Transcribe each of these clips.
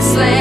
the slam.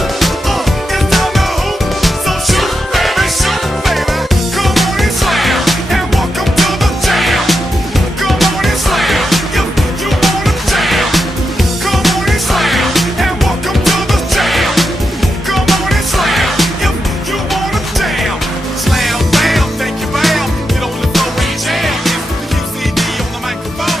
microphone.